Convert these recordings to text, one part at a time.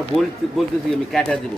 আমরা বলতে বলতেছি আমি কাটা দেব।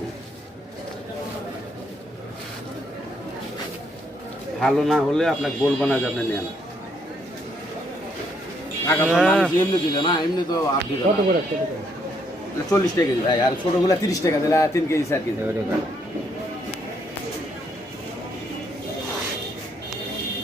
ভালো না হলে আপনাকে বলব না যে আপনি নেন। টাকা তো মানুষ এমনি দিবে না এমনি তো আপনি কত করে কত করে? চল্লিশ টাকা কেজি আর ছোটোগুলা তিরিশ টাকা দিলে তিন কেজি চার কেজি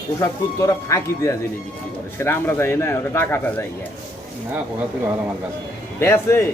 ওসব খুব তোরা ফাঁকি দেওয়া জিনিস বিক্রি করে? সেটা আমরা যাই না ওটা টাকাটা যাই না থেকে ভালো মাল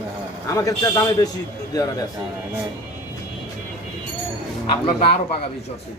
হ্যাঁ। আমাকে দামে বেশি দেওয়ার বেসে আপনারটা আরও পাকা বেশি হচ্ছে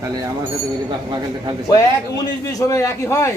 খালি আমার সাথে যদি পাঁচ মাস খেলতে খালতে ও এক উনিশ বিশ হবে একই হয়?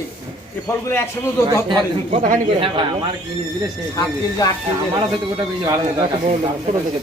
এই ফলগুলো একসাথে তো ধরতে পারি কতখানি করে? হ্যাঁ আমার কিনে দিলে সে সাত কেজি আট কেজি আমার সাথে ওটা বেশি ভালো না, ছোট থেকে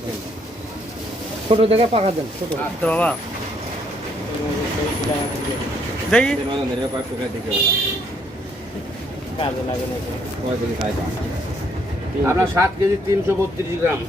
ছোট থেকে পাকা দেন ছোট। তো বাবা। দেখি। কয়েক টাকা দিকে কাজে লাগে না কয় কেজি খাইতাম আপনার সাত কেজি তিনশো বত্রিশ গ্রাম।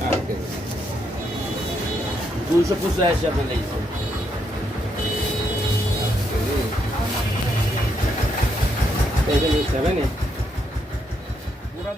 দুশো কেজি। দুইশো পঁচাশি আপনার লেগেছে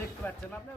দেখতে পাচ্ছেন আপনি